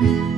I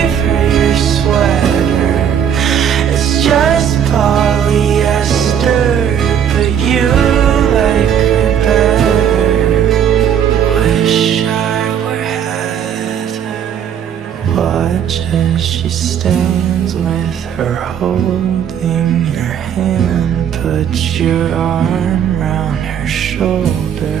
holding your hand. Put your arm round her shoulder.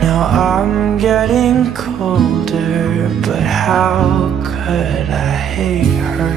Now I'm getting colder, but how could I hate her?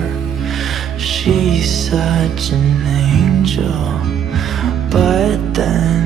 She's such an angel, but then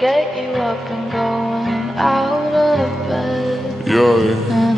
get you up and going out of bed. Yeah,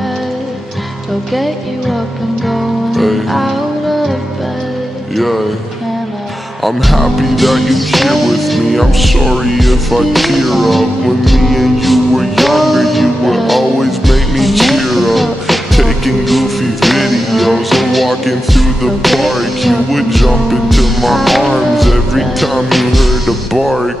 the park You would jump into my arms Every time you heard a bark.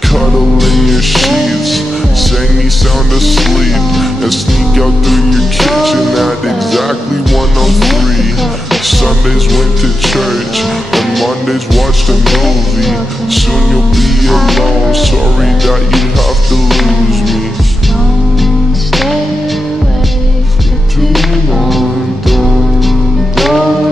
Cuddle in your sheets Sang me sound asleep And sneak out through your kitchen At exactly 103 Sundays went to church And Mondays watched a movie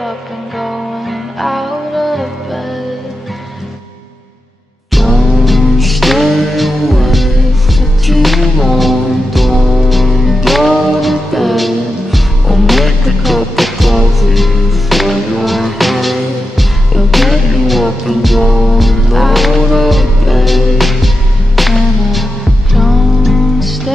up and going out of bed. Don't stay away for too long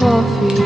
coffee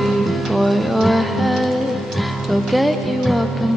for your head. I'll get you up and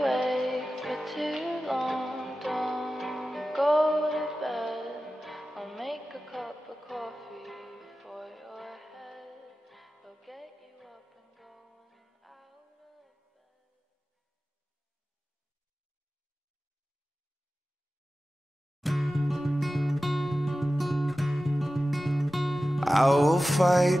I will fight.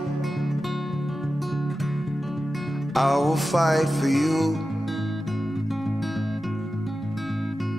I will fight for you.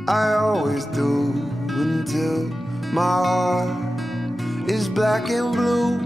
I always do until my heart is black and blue.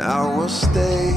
I will stay.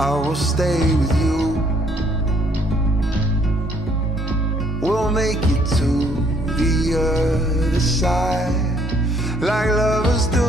I will stay with you. We'll make it to the other side like lovers do.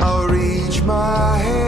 I'll reach my hands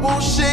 bullshit.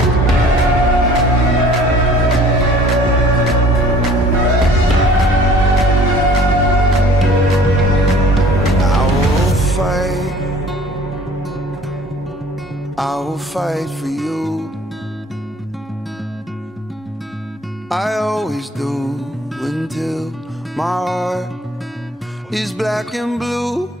I always do until my heart is black and blue.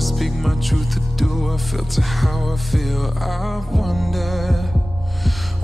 Speak my truth or do I filter how I feel? I wonder,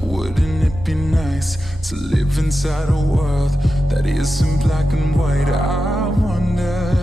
wouldn't it be nice to live inside a world that isn't black and white? I wonder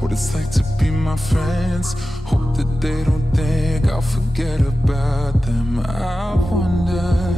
what it's like to be my friends. Hope that they don't think I'll forget about them. I wonder.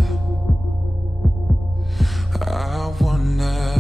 I wonder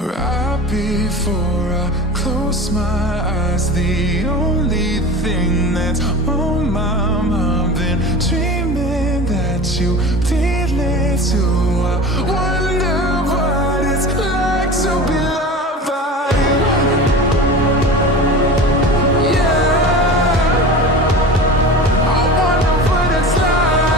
Right before I close my eyes The only thing that's on my mind Been dreaming that you feel it too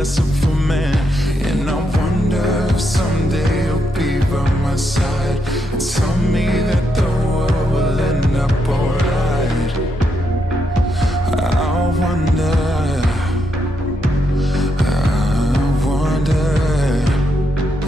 makes me less of a man. And I wonder if someday you'll be by my side. and Tell me that the world will end up alright. I wonder, I wonder,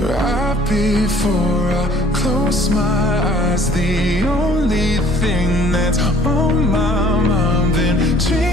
right before I close my eyes, the only thing that's on my mind, been dreaming